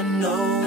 I know.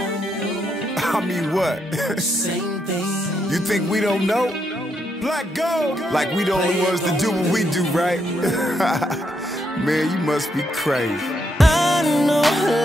I mean, what? Same thing. you think we don't know? Black gold! Like we the only ones to do what we do, right? Man, you must be crazy. I know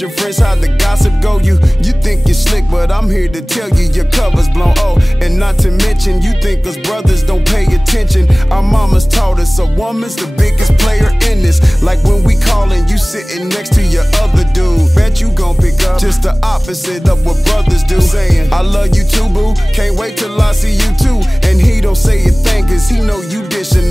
your friends how the gossip go. You you think you're slick, but I'm here to tell you your cover's blown. Oh, and not to mention you think us brothers don't pay attention. Our mamas taught us a woman's the biggest player in this. Like when we callin', you sitting next to your other dude. Bet you gon' pick up just the opposite of what brothers do. Saying I love you too, boo. Can't wait till I see you too. And he don't say a thing cause he know you dishing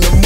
the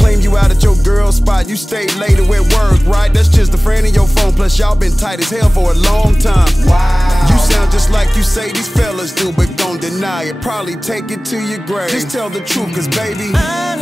claim you out at your girl spot. You stayed later at work, right? That's just a friend in your phone. Plus y'all been tight as hell for a long time. Wow. You sound just like you say these fellas do, but don't deny it. Probably take it to your grave. Just tell the truth, cause baby. I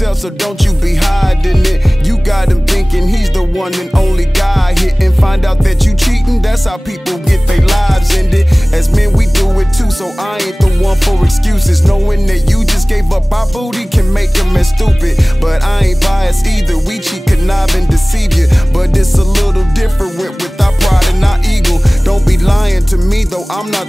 yourself, so don't you be hiding it. You got him thinking he's the one and only guy and find out that you cheating. That's how people get their lives ended. As men, we do it too, so I ain't the one for excuses. Knowing that you just gave up our booty can make him as stupid. But I ain't biased either. We cheat, connive, and deceive you. But it's a little different with, our pride and our ego. Don't be lying to me, though I'm not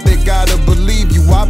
that guy to.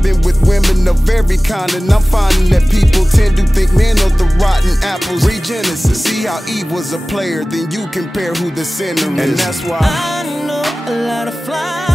I've been with women of every kind, and I'm finding that people tend to think men are the rotten apples. Regenesis, see how Eve was a player, then you compare who the sinner is. And that's why I know a lot of fly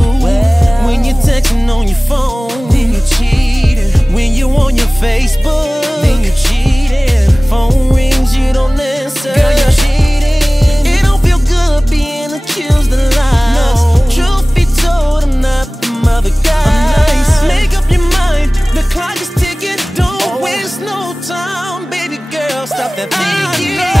your phone, then you cheating. When you on your Facebook, then you cheating. Phone rings, you don't answer. Girl, you're cheating. It don't feel good being accused of lies. No. Truth be told, I'm not the mother guy. Nice. Make up your mind, the clock is ticking. Don't oh. waste no time, baby girl. Stop that thinking. I know.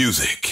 music.